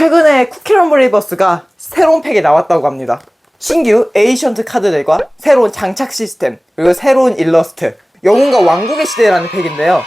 최근에 쿠키런블리버스가 새로운 팩이 나왔다고 합니다. 신규 에이션트 카드들과 새로운 장착 시스템, 그리고 새로운 일러스트, 영웅과 왕국의 시대라는 팩인데요.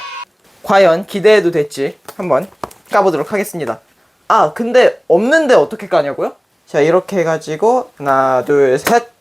과연 기대해도 될지 한번 까보도록 하겠습니다. 아, 근데 없는데 어떻게 까냐고요? 자, 이렇게 해가지고 하나, 둘, 셋.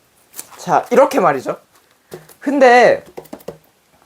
자, 이렇게 말이죠. 근데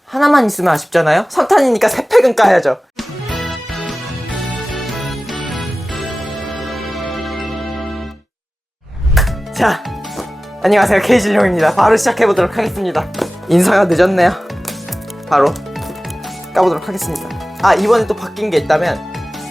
하나만 있으면 아쉽잖아요? 3탄이니까 세 팩은 까야죠. 자, 안녕하세요. 케이질룡입니다. 바로 시작해보도록 하겠습니다. 인사가 늦었네요. 바로 까보도록 하겠습니다. 아, 이번에 또 바뀐 게 있다면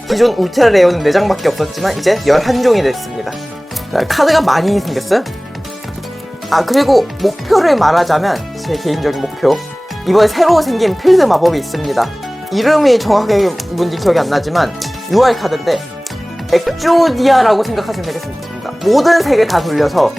기존 울트라 레어는 4장밖에 없었지만 이제 11종이 됐습니다. 자, 카드가 많이 생겼어요. 아, 그리고 목표를 말하자면 제 개인적인 목표 이번에 새로 생긴 필드 마법이 있습니다. 이름이 정확하게 뭔지 기억이 안 나지만 UR 카드인데 엑조디아라고 생각하시면 되겠습니다. 모든 색을 다 돌려서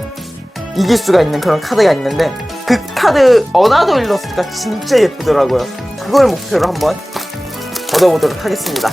이길 수가 있는 그런 카드가 있는데 그 카드 어나더 일러스트가 진짜 예쁘더라고요. 그걸 목표로 한번 얻어보도록 하겠습니다.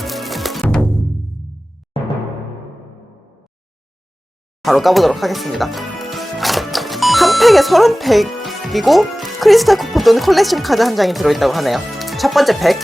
바로 까보도록 하겠습니다. 한 팩에 30팩이고 크리스탈 쿠폰 또는 컬렉션 카드 한 장이 들어있다고 하네요. 첫 번째 팩.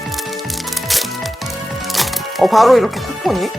어, 바로 이렇게 쿠폰이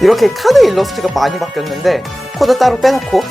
이렇게 카드 일러스트가 많이 바뀌었는데 코드 따로 빼놓고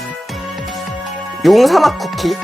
용사 맛 쿠키,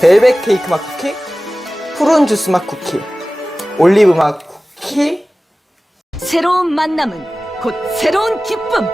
벨벳 케이크 맛 쿠키, 푸른 주스 맛 쿠키, 올리브 맛 쿠키, 새로운 만남은 곧 새로운 기쁨.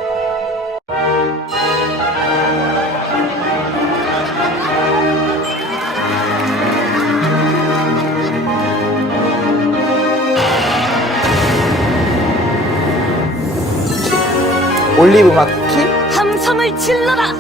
올리브 맛 쿠키, 함성을 질러라.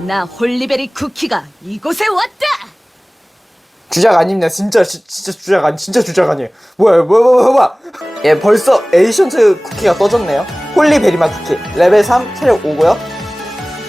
나 홀리베리 쿠키가 이곳에 왔다. 주작 아닙니다. 진짜 지- 진짜 주작 아니 진짜 주작 아니에요. 뭐야 뭐야 뭐야 뭐야. 예 벌써 에이션트 쿠키가 떠졌네요. 홀리베리맛 쿠키 레벨 3 체력 5고요.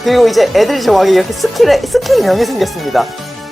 그리고 이제 애들이 좋아하게 이렇게 스킬에 스킬명이 생겼습니다.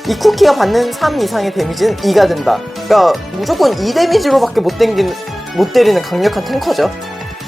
이 쿠키가 받는 3 이상의 데미지는 2가 된다. 그러니까 무조건 2 데미지로밖에 못 땡기는 못 때리는 강력한 탱커죠.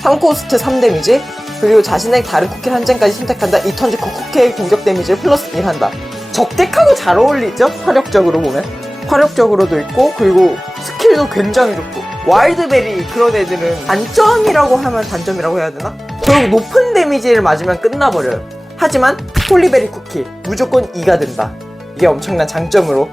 3코스트 3 데미지 그리고 자신의 다른 쿠키를 한 장까지 선택한다. 이그 쿠키의 공격 데미지를 플러스 1 한다. 적덱하고 잘 어울리죠? 화력적으로 보면. 화력적으로도 있고 그리고 스킬도 굉장히 좋고 와일드베리 그런 애들은 단점이라고 하면 단점이라고 해야 되나? 결국 높은 데미지를 맞으면 끝나버려요 하지만 홀리베리 쿠키 무조건 2가 된다 이게 엄청난 장점으로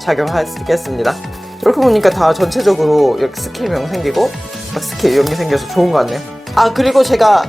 작용하겠습니다 이렇게 보니까 다 전체적으로 이렇게 스킬명 생기고 막 스킬 이런 게 생겨서 좋은 것 같네요 아 그리고 제가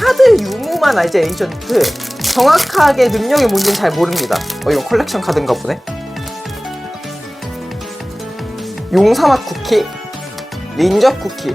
카드 유무만 알지 에이전트? 정확하게 능력이 뭔지는 잘 모릅니다. 어 이건 컬렉션 카드인가 보네. 용사맛 쿠키, 린저 쿠키,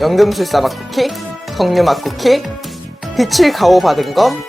연금술사 맛 쿠키, 석류 맛 쿠키, 빛을 가오 받은 검,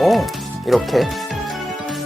오 이렇게.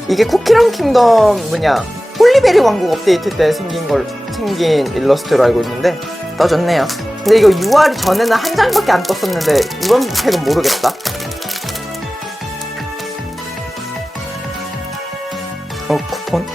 이게 쿠키랑 킹덤 뭐냐 홀리베리 왕국 업데이트 때 생긴 걸 생긴 일러스트로 알고 있는데 떠졌네요. 근데 이거 UR이 전에는 한 장밖에 안 떴었는데 이번 팩은 모르겠다. 어 쿠폰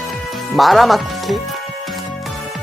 마라맛 쿠키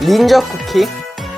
린저 쿠키,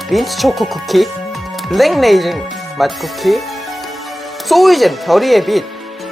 민트 초코 쿠키, 레이즌 맛 쿠키, 소울잼 별이의 빛,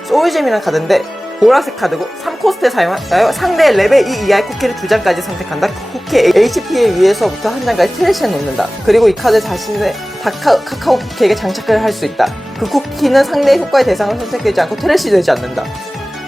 소울잼이란 카드인데 보라색 카드고 3코스트에 사용하여 상대 레벨 2 이하의 쿠키를 두 장까지 선택한다. 그 쿠키 HP에 위에서부터 한 장까지 트래시에 놓는다. 그리고 이 카드 자신의 다카, 카카오 쿠키에게 장착을 할 수 있다. 그 쿠키는 상대의 효과의 대상을 선택되지 않고 트래시 되지 않는다.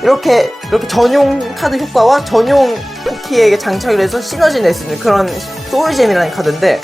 이렇게 이렇게 전용 카드 효과와 전용 쿠키에게 장착을 해서 시너지 낼 수 있는 그런 소울잼이라는 카드인데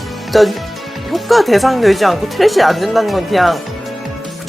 효과 대상 되지 않고 트래시 안 된다는 건 그냥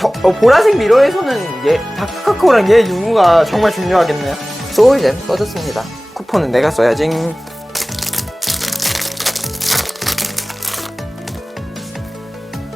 저, 어, 보라색 미러에서는 얘 다크카카오랑 얘 유무가 정말 중요하겠네요 소울잼 써줬습니다 쿠폰은 내가 써야지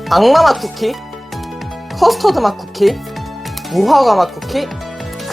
악마 맛 쿠키 커스터드 맛 쿠키 무화과 맛 쿠키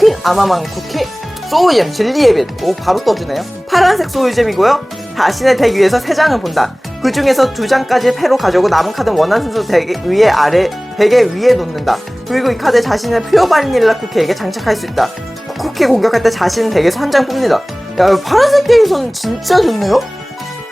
퀸 아마망 쿠키 소울잼 진리의 빛. 오 바로 떠주네요. 파란색 소울잼이고요. 자신의 덱 위에서 세 장을 본다. 그 중에서 두 장까지 패로 가져오고 남은 카드는 원하는 순서 덱 위에 아래 덱의 위에 놓는다. 그리고 이 카드 자신의 퓨어 바닐라 쿠키에게 장착할 수 있다. 쿠키 공격할 때 자신 덱에서 한장 뽑니다. 야 파란색 덱에서는 진짜 좋네요.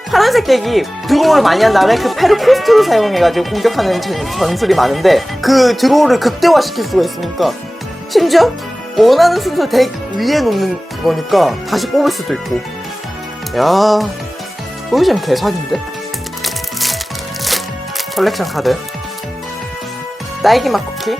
파란색 덱이 드로우를 많이 한 다음에 그 페르 코스트를 사용해가지고 공격하는 전- 전술이 많은데 그 드로우를 극대화시킬 수가 있으니까 심지어 원하는 순서 덱 위에 놓는 거니까 다시 뽑을 수도 있고 야 소유잼 개사기인데? 컬렉션 카드. 딸기 맛 쿠키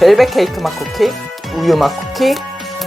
벨벳 케이크 맛 쿠키 우유 맛 쿠키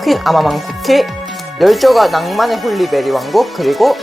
퀸 아마망 쿠키 열조가 낭만의 홀리베리 왕국 그리고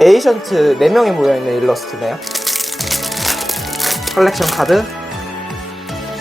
에이션트 4명이 모여있는 일러스트네요. 컬렉션 카드.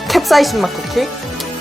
캡사이신 맛 쿠키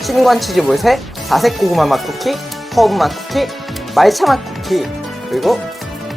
신관 치즈 몰새 자색 고구마 맛 쿠키 허브 맛 쿠키 말차 맛 쿠키. 그리고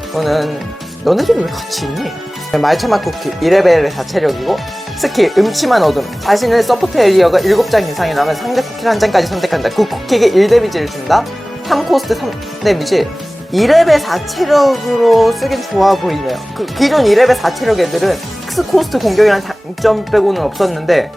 이거는 너네들이 왜 같이 있니? 말차 맛 쿠키 1레벨의 자체력이고 스킬 음침한 어둠 자신의 서포트 에리어가 7장 이상이라면 상대 쿠키를 한 장까지 선택한다. 그 쿠키에게 1데미지를 준다. 3코스트 3데미지 2레벨 4체력으로 쓰긴 좋아 보이네요. 그 기존 2레벨 4체력 애들은 X 코스트 공격이라는 장점 빼고는 없었는데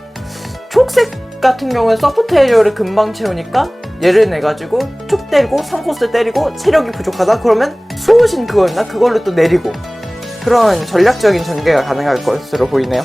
초록색 같은 경우는 서포트 에리어를 금방 채우니까 얘를 내가지고 촉 때리고 3코스 때리고 체력이 부족하다? 그러면 수호신 그거였나? 그걸로 또 내리고 그런 전략적인 전개가 가능할 것으로 보이네요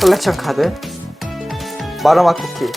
컬렉션 카드 마라맛 쿠키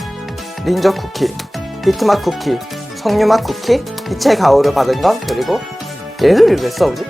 린저 쿠키 비트맛 쿠키 석류맛 쿠키 빛의 가오를 받은 건 그리고 얘네들이 왜 싸우지?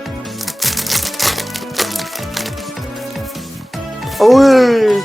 어우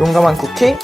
용감한 쿠키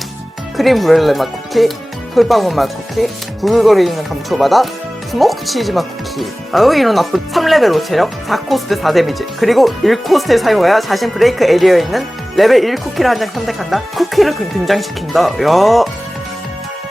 크림 브렐레 맛 쿠키 솔방울 맛 쿠키 부글거리는 감초바다 스모크 치즈 맛 쿠키. 아유 이런 나쁜 3레벨 5체력? 4코스트 4데미지. 그리고 1코스트를 사용하여 자신 브레이크 에리어에 있는 레벨 1 쿠키를 한 장 선택한다. 쿠키를 그- 등장시킨다. 야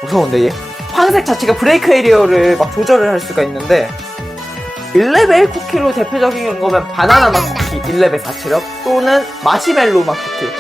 무서운데 얘? 황색 자체가 브레이크 에리어를 막 조절을 할 수가 있는데 1레벨 쿠키로 대표적인 거면 바나나 맛 쿠키 1레벨 4체력 또는 마시멜로 맛 쿠키.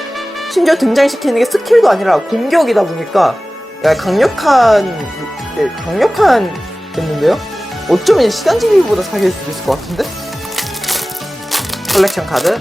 심지어 등장시키는 게 스킬도 아니라 공격이다 보니까 야 강력한 예, 강력한 됐는데요? 어쩌면 시간 지기보다 사기일 수도 있을 것 같은데? 컬렉션 카드.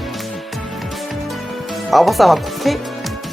마법사 맛 쿠키.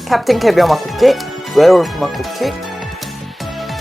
캡틴 캐비어 맛 쿠키. 웨어울프 맛 쿠키.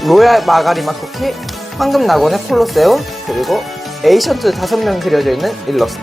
로얄 마가리 맛 쿠키. 황금 낙원의 콜로세움. 그리고 에이션트 다섯 명 그려져 있는 일러스트.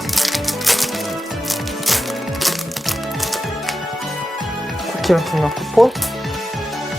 쿠키랑 킹맛 쿠폰.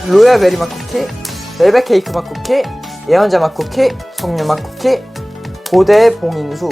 로얄 베리 맛 쿠키. vel벳 케이크 맛 쿠키. 예언자 맛 쿠키 석류 맛 쿠키 고대 봉인수.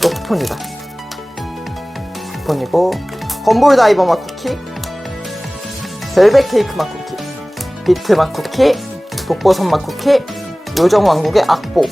또 쿠폰이다. 쿠폰이고 건볼 다이버 맛 쿠키 벨벳 케이크 맛 쿠키 비트 맛 쿠키 독버섯 맛 쿠키 요정 왕국의 악보.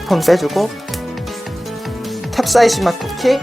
쿠폰 빼주고 캡사이신 맛 쿠키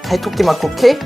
달토끼 맛 쿠키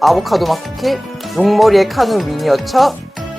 아보카도 맛 쿠키 용머리의 카누 미니어처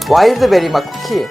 와일드베리 맛 쿠키.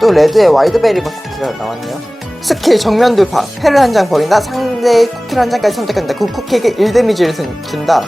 또 레드의 와일드베리 맛 쿠키가 나왔네요. 스킬 정면 돌파. 패를 한 장 버린다. 상대의 쿠키를 한 장까지 선택한다. 그 쿠키에게 1데미지를 준다.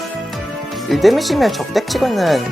1데미지면 적덱 치고는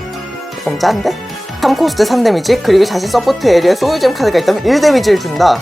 조금 짠데? 3코스트 3데미지. 그리고 자신 서포트 에리어에 소울잼 카드가 있다면 1데미지를 준다.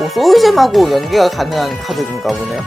오 소울잼하고 연계가 가능한 카드인가 보네요.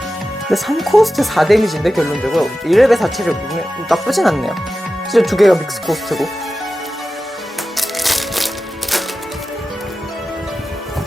근데 3코스트 4데미지인데 결론적으로. 1레벨 자체를 보면 나쁘진 않네요. 진짜 두 개가 믹스 코스트고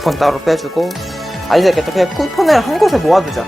쿠폰 따로 빼주고 아니 되겠다 그냥 쿠폰을 한 곳에 모아두자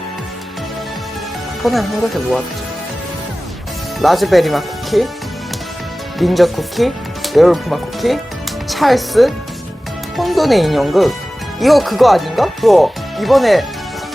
쿠폰을 한 곳에 모아두자 라즈베리 맛 쿠키 닌저 쿠키 웨올프 맛 쿠키 찰스 혼돈의 인형극 이거 그거 아닌가? 그거 이번에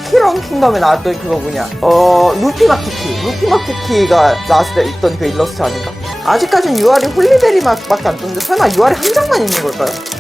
쿠키런 킹덤에 나왔던 그거 뭐냐 어 루피 맛 쿠키 루피 맛 쿠키가 나왔을 때 있던 그 일러스트 아닌가? 아직까진 UR이 홀리베리 맛밖에 안 떴는데 설마 UR이 한 장만 있는 걸까요?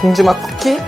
공주 맛 쿠키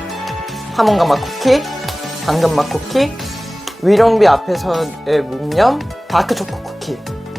하몽가 맛 쿠키 당근 맛 쿠키 위령비 앞에서의 묵념 다크 초코 쿠키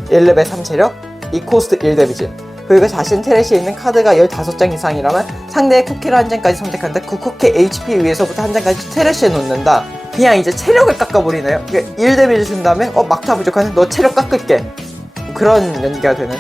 1레벨 3체력 2코스트 1데미지 그리고 자신 트래시에 있는 카드가 15장 이상이라면 상대의 쿠키를 한 장까지 선택한다 그 쿠키 HP 위에서부터 한 장까지 트래시에 놓는다. 그냥 이제 체력을 깎아버리네요. 1데미지 준 다음에 어 막타 부족하네 너 체력 깎을게. 그런 연기가 되는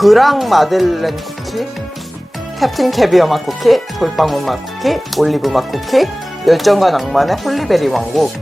그랑 마들렌 쿠키, 캡틴 캐비어 맛 쿠키, 돌방울 맛 쿠키, 올리브 맛 쿠키, 열정과 낭만의 홀리베리 왕국.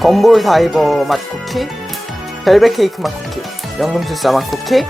건볼 다이버 맛 쿠키, 벨벳 케이크 맛 쿠키, 연금술사 맛 쿠키,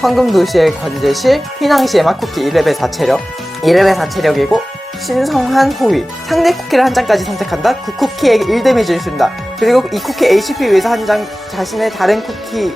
황금 도시의 관제실, 휘낭시의 맛 쿠키 1레벨 4체력, 2레벨 4체력이고 신성한 호위, 상대 쿠키를 한 장까지 선택한다. 그 쿠키에게 1데미지를 준다. 그리고 이 쿠키 HP 위에서 한 장 자신의 다른 쿠키의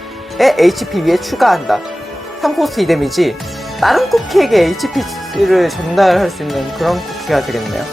HP 위에 추가한다. 3코스트 2데미지. 다른 쿠키에게 HP를 전달할 수 있는 그런 쿠키가 되겠네요.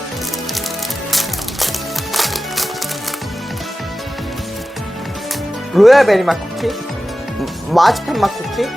로얄 베리 맛 쿠키, 음, 마지펜 맛 쿠키,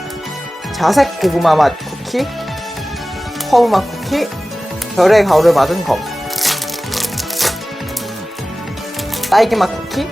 자색 고구마 맛 쿠키, 허브 맛 쿠키, 별의 가루를 맞은 검, 딸기 맛 쿠키,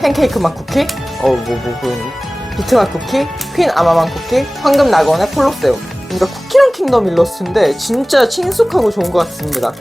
팬케이크 맛 쿠키, 어, 뭐, 뭐, 뭐, 비트 맛 쿠키, 퀸 아마 맛 쿠키, 황금 낙원의 콜로세움. 그러니까 쿠키랑 킹덤 일러스트인데 진짜 친숙하고 좋은 것 같습니다.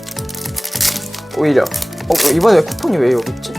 오히려. 어, 어, 이번에 왜 쿠폰이 왜 여기 있지?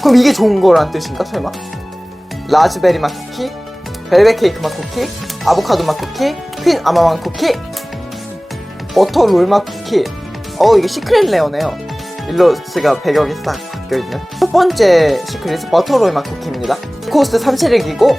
그럼 이게 좋은 거란 뜻인가, 설마? 라즈베리 맛 쿠키, 벨벳 케이크 맛 쿠키, 아보카도 맛 쿠키, 퀸 아마만 쿠키, 버터 롤 맛 쿠키. 어 이게 시크릿 레어네요. 일러스트가 배경이 싹 바뀌어 있는. 첫 번째 시크릿은 버터 롤맛 쿠키입니다. 코스트 3체력이고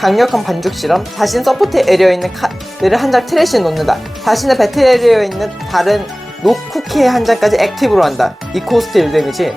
강력한 반죽 실험. 자신 서포트 에리어에 있는 카드를 한 장 트래시에 놓는다. 자신의 배틀 에리어에 있는 다른 녹 쿠키의 한 장까지 액티브로 한다. 이 코스트 1데미지.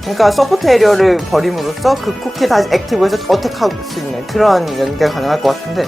그러니까 서포트 에리어를 버림으로써 그 쿠키 다시 액티브해서 어택할 수 있는 그런 연계가 가능할 것 같은데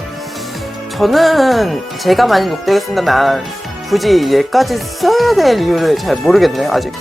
저는 제가 만약 녹덱을 쓴다면 굳이 얘까지 써야 될 이유를 잘 모르겠네요 아직.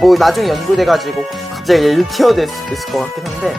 뭐 나중에 연구돼가지고 갑자기 얘 1티어 될 수도 있을 것 같긴 한데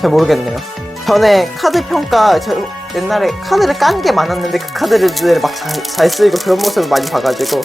잘 모르겠네요. 전에 카드 평가 저 옛날에 카드를 깐 게 많았는데 그 카드를 막잘 쓰이고 그런 모습을 많이 봐가지고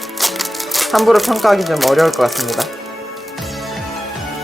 함부로 평가하기 좀 어려울 것 같습니다.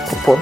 쿠폰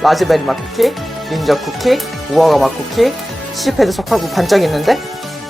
라즈베리 맛 쿠키 닌자 쿠키 우아가 맛 쿠키 시패드 석화구 반짝 있는데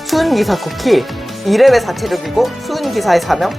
수은기사 쿠키 2레벨 4체력이고 수은 기사의 사명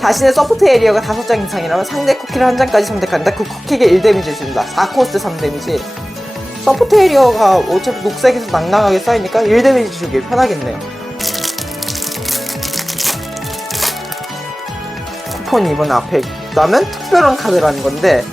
자신의 서포트 에리어가 5장 이상이라면 상대 쿠키를 한 장까지 선택한다. 그 쿠키에게 1 데미지를 준다. 4코스트 3 데미지. 서포트 에리어가 어차피 녹색에서 낭낭하게 쌓이니까 1 데미지 주기 편하겠네요. 쿠폰이 이번 앞에 있다면 특별한 카드라는 건데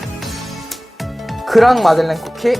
그랑 마들렌 쿠키,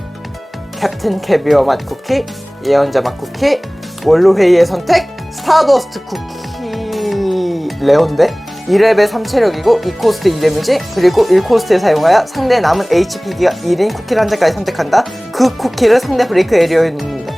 캡틴 캐비어 맛 쿠키, 예언자 맛 쿠키, 원로 회의의 선택, 스타더스트 쿠키 레온데 2레벨 3체력이고 2코스트 2데미지 그리고 1코스트에 사용하여 상대 남은 HP가 1인 쿠키를 한 장까지 선택한다. 그 쿠키를 상대 브레이크 에리어에 놓는다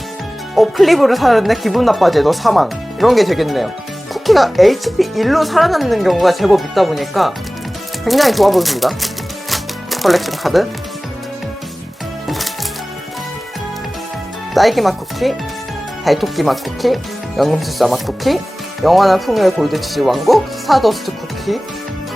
어 플리브를 사는데 기분 나빠져 너 사망. 이런 게 되겠네요. 쿠키가 HP 1로 살아남는 경우가 제법 있다 보니까 굉장히 좋아 보입니다. 컬렉션 카드. 딸기 맛 쿠키, 달토끼 맛 쿠키, 연금술사 맛 쿠키, 영원한 풍요의 골드 치즈 왕국, 스타더스트 쿠키,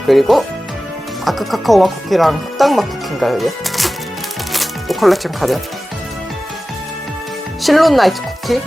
그리고 아크 카카오 맛 쿠키랑 흑당 맛 쿠키인가요, 얘? 또 컬렉션 카드. 실론 나이트 쿠키,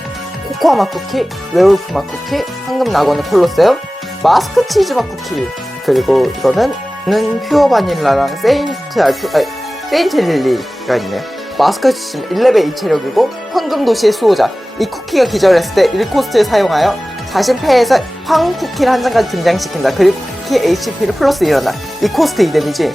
코코아 맛 쿠키, 웨울프 맛 쿠키, 황금 낙원의 콜로세움, 마스크 치즈 맛 쿠키, 그리고 이거는 는 퓨어 바닐라랑 세인트 알프, 아니, 세인트 릴리가 있네요. 마스크 치즈 1레벨 2체력이고 황금 도시의 수호자 이 쿠키가 기절했을 때 1코스트를 사용하여 자신 패에서 황 쿠키를 한 장까지 등장시킨다. 그리고 쿠키 HP를 플러스 1한다 이 코스트 2 데미지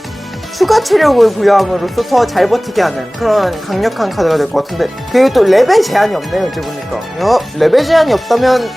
추가 체력을 부여함으로써 더 잘 버티게 하는 그런 강력한 카드가 될 것 같은데 그리고 또 레벨 제한이 없네요. 이제 보니까. 야, 레벨 제한이 없다면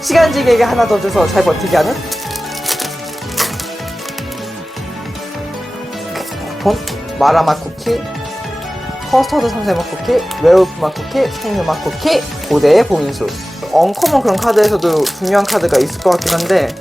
시간지기에게 하나 더 줘서 잘 버티게 하는? 폰 마라맛 쿠키 커스터드 삼세맛 쿠키, 웨울프 맛 쿠키, 생류 맛 쿠키, 고대의 봉인수. 언커먼 그런 카드에서도 중요한 카드가 있을 것 같긴 한데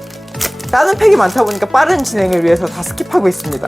다른 팩이 많다 보니까 빠른 진행을 위해서 다 스킵하고 있습니다.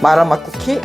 마라 맛 쿠키,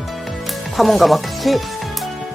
파몬가 맛 쿠키,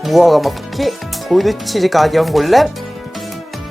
무화과 맛 쿠키, 골드치즈 가디언 골렘,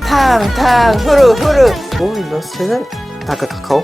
탕탕 후루 후루. 오 일러스트는 다크 카카오.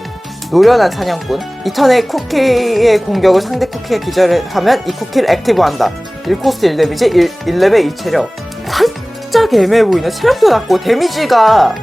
노련한 사냥꾼. 이 턴에 쿠키의 공격을 상대 쿠키에 기절하면 이 쿠키를 액티브한다. 1코스트 1데미지, 1, 1레벨 2체력. 살짝 애매해 보이네. 체력도 낮고, 데미지가,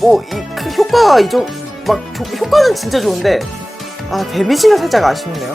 뭐, 이, 그 효과가 이쪽, 막, 조- 효과는 진짜 좋은데, 아, 데미지가 살짝 아쉽네요.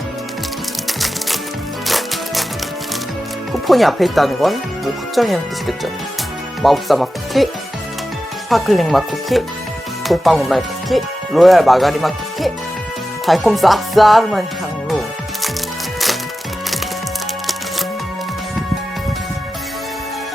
쿠폰이 앞에 있다는 건, 뭐, 확정이라는 뜻이겠죠. 마법사 맛 쿠키, 스파클링 맛 쿠키, 돌방울 맛 쿠키, 로얄 마가리 맛 쿠키, 달콤 쌉싸름한 향으로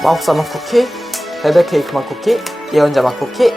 마법사 맛 쿠키, 레벨 케이크 맛 쿠키, 예언자 맛 쿠키,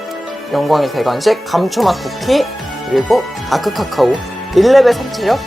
영광의 대관식, 감초 맛 쿠키, 그리고 다크 카카오, 1레벨 3체력,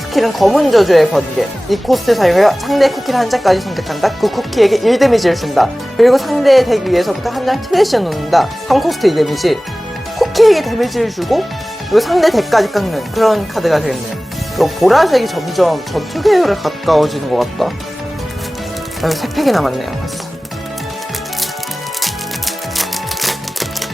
스킬은 검은 저주의 번개. 이 코스트 사용하여 상대 쿠키를 한 장까지 선택한다. 그 쿠키에게 1 데미지를 준다. 그리고 상대의 덱 위에서부터 한 장 트래시에 놓는다. 3코스트 2 데미지. 쿠키에게 데미지를 주고 그리고 상대 덱까지 깎는 그런 카드가 되겠네요. 그 보라색이 점점 전투 계열에 가까워지는 것 같다. 여기 세 팩이 남았네요. 봤어.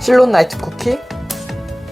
실론 나이트 쿠키,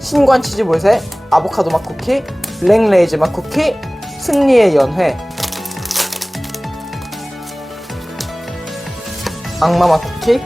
신관 치즈볼새, 아보카도 맛 쿠키, 블랙 레이즈 맛 쿠키, 승리의 연회, 악마 맛 쿠키,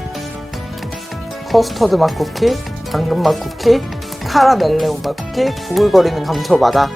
커스터드 맛 쿠키, 당근 맛 쿠키, 카라멜레온 맛 쿠키, 부글거리는 감초바다.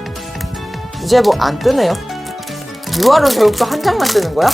이제 뭐 안 뜨네요. 6월은 결국 또한 장만 뜨는 거야?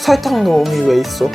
설탕 노음이 왜 있어?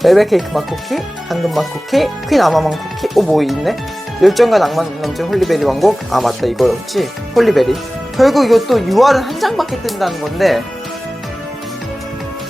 벨벳 케이크 맛 쿠키, 당근 맛 쿠키, 퀸 아마망 쿠키, 어, 뭐 있네? 열정과 낭만 넘친 홀리베리 왕국, 아, 맞다, 이거였지? 홀리베리. 결국 이것도 6월은 한 장밖에 뜬다는 건데,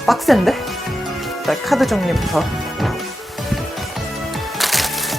빡센데? 나 카드 정리부터.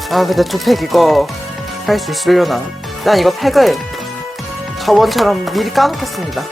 아, 근데 두 팩 이거 할 수 있으려나? 난 이거 팩을 저번처럼 미리 까놓겠습니다.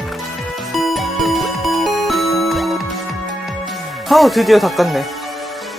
아우, 드디어 다 깠네.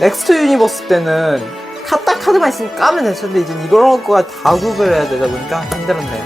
넥스트 유니버스 때는 카딱 카드만 있으면 까면 됐었는데 이제 이런 거가 다 구별해야 되다 보니까 힘들었네요.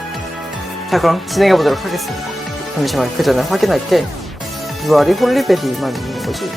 자 그럼 진행해 보도록 하겠습니다. 잠시만 그 전에 확인할게. 6월이 홀리베리만 있는 거지?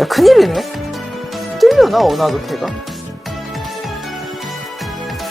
야 큰일이네. 뜰려나 어나도 걔가?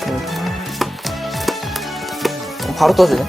음. 바로 떠주네.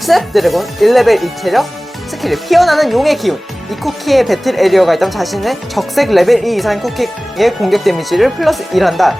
스냅 드래곤 1레벨 2체력 스킬 피어나는 용의 기운 이 쿠키의 배틀 에리어가 있다면 자신의 적색 레벨 2 이상의 쿠키의 공격 데미지를 플러스 1한다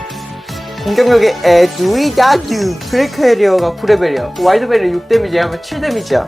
공격력의 에두이다듀 브레이크 에리어가 9레벨이야 와일드벨이 6데미지 하면 7 데미지야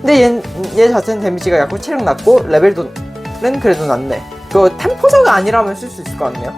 근데 얘, 얘 자체는 데미지가 약간 체력 낮고 레벨도는 그래도 낮네. 그거 템포서가 아니라면 쓸 수 있을 것 같네요.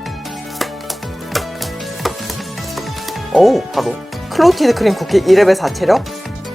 어우 바로 클로티드 크림 쿠키 2레벨 4체력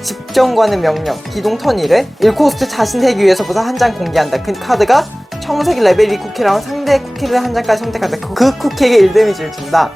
집정관의 명령 기동 턴 1에 1코스트 자신 덱 위에서부터 한 장 공개한다. 그 카드가 청색 레벨 2 쿠키랑 상대 쿠키를 한 장까지 선택한다. 그, 그 쿠키에게 1데미지를 준다.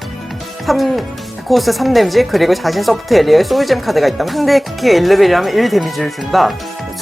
3 코스트 3데미지 그리고 자신 서포트 에리어에 소울잼 카드가 있다면 상대의 쿠키가 1레벨이라면 1데미지를 준다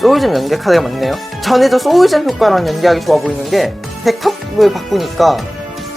소울잼 연계 카드가 많네요. 전에도 소울잼 효과랑 연계하기 좋아 보이는 게 덱탑을 바꾸니까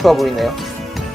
좋아 보이네요.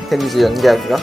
데미지 연계하기가.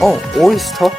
어, 오이스터.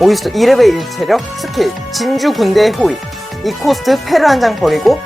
오이스터 2레벨 1체력 스킬 진주 군대의 호위 이 코스트 패를 한 장 버리고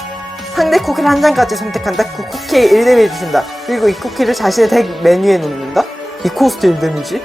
상대 쿠키를 한 장까지 선택한다? 그 쿠키에 1데미지 준다. 그리고 이 쿠키를 자신의 덱 메뉴에 놓는다 이 코스트 1 데미지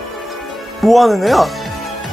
뭐 하는 애야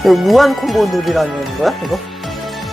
이거 무한 콤보 놀이라는 거야 이거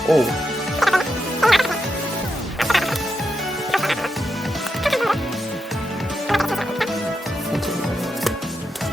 오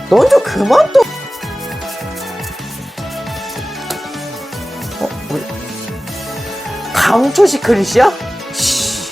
넌 좀 그만 또 어, 뭐야? 감초식 그릇이야? 씨.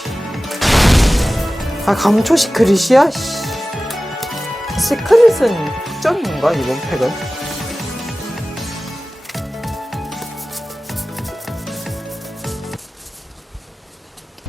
아, 감초식 그릇이야? 씨. 시크릿은 특전인가, 이번 팩은?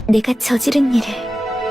내가 저지른 일을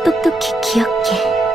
똑똑히 기억해.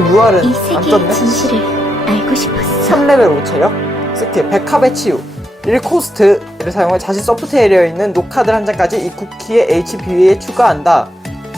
어, 이 6알은 안 세계의 떴네? 진실을 알고 싶었어. 3레벨 5체력 스킬 백합의 치유. 1코스트를 사용해 자신 서포트 에리어에 있는 노카드 한 장까지 이 쿠키의 HP에 추가한다.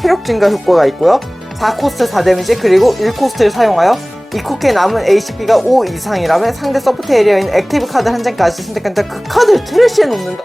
체력 증가 효과가 있고요. 4코스트 4데미지 그리고 1코스트를 사용하여 이 쿠키에 남은 HP가 5 이상이라면 상대 서포트 에리어에 있는 액티브 카드 한 장까지 선택한다 그 카드를 트래시에 놓는다.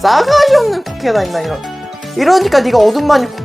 싸가지 없는 쿠키가 있나 이런. 이러니까 네가 어둠만이 쿠...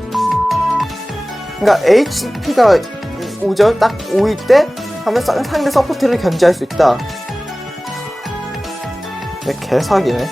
그러니까 HP가 5절 딱 5일 때 하면 상대 서포트를 견제할 수 있다. 근데 개사기네.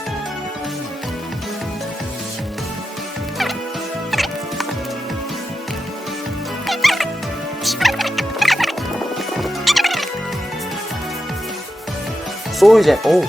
소울젠, 오.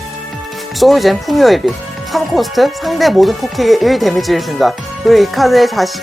소울젠 풍요의 빛. 3코스트, 상대 모든 포켓에 1 데미지를 준다. 그리고 이 카드의 자식,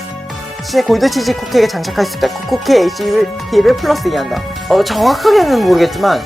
시 신의 골드치즈 쿠키에게 장착할 수 있다 그 쿠키의 HP를 플러스 2한다 어 정확하게는 모르겠지만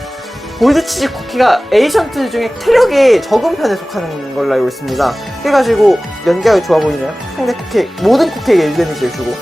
골드치즈 쿠키가 에이션트 중에 체력이 적은 편에 속하는 걸로 알고 있습니다 그래가지고 연계가 좋아 보이네요 상대 쿠키 모든 쿠키에게 1 데미지를 주고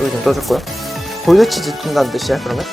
여기 좀 떠줬고요 골드치즈 둔다는 뜻이야 그러면?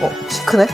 어, 시크네?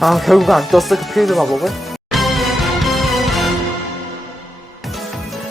아, 결국 안 떴어, 그 필드 마법은?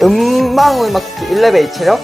음방울막 쿠키 1레벨 체력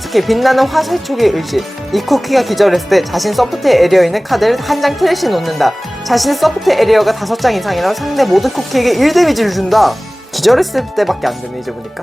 특히 빛나는 화살촉의 의지 이 쿠키가 기절했을 때 자신 서포트 에리어에 있는 카드를 한 장 트래시에 놓는다. 자신의 서포트 에리어가 5장 이상이라면 상대 모든 쿠키에게 1 데미지를 준다. 기절했을 때밖에 안 되네 이제 보니까.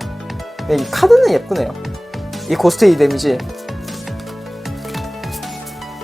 네, 이 카드는 예쁘네요. 이 고스트 2 데미지.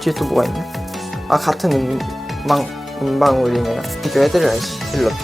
뒤에 또 뭐가 있네? 아 같은 음방 음방울이네요. 비교해드려야지 힐러표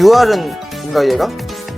UR은인가 얘가?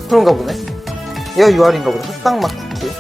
그런가 보네. 얘가 UR인가 보네. 흑당막 쿠키.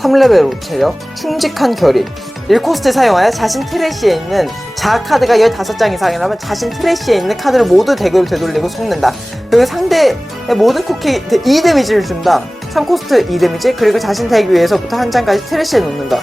3레벨 5체력 충직한 결의. 1코스트 사용하여 자신 트래시에 있는 자아 카드가 15장 이상이라면 자신 트래시에 있는 카드를 모두 덱으로 되돌리고 속는다. 그리고 상대의 모든 쿠키 2 데미지를 준다. 3코스트 2 데미지 그리고 자신 덱 위에서부터 한 장까지 트래시에 놓는다.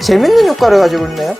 재밌는 효과를 가지고 있네요.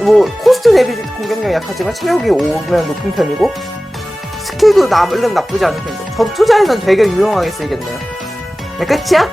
뭐 코스트 대비 공격력 약하지만 체력이 오면 높은 편이고 스킬도 나름 나쁘지 않은 편이고 전투자에선 되게 유용하게 쓰이겠네요. 네 끝이야?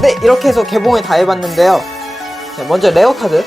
네 이렇게 해서 개봉을 다 해봤는데요. 자, 먼저 레어 카드.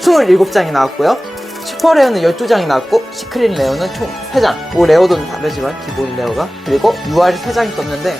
27장이 나왔고요. 슈퍼 레어는 12장이 나왔고 시크릿 레어는 총 3장. 뭐 레어도는 다르지만 기본 레어가. 그리고 UR이 3장이 떴는데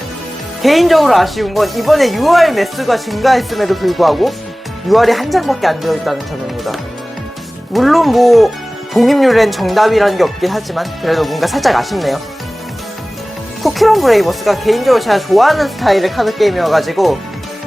개인적으로 아쉬운 건 이번에 UR 매수가 증가했음에도 불구하고 UR이 한 장밖에 안 들어있다는 점입니다. 물론 뭐 독립률엔 정답이라는 게 없긴 하지만 그래도 뭔가 살짝 아쉽네요. 쿠키런 브레이버스가 개인적으로 제가 좋아하는 스타일의 카드 게임이어가지고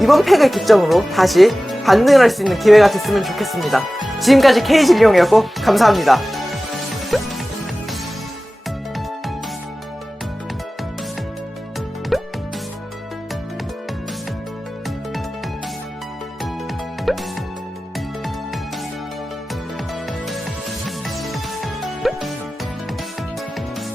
이번 팩을 기점으로 다시 반등을 할 수 있는 기회가 됐으면 좋겠습니다. 지금까지 K진룡이었고 감사합니다.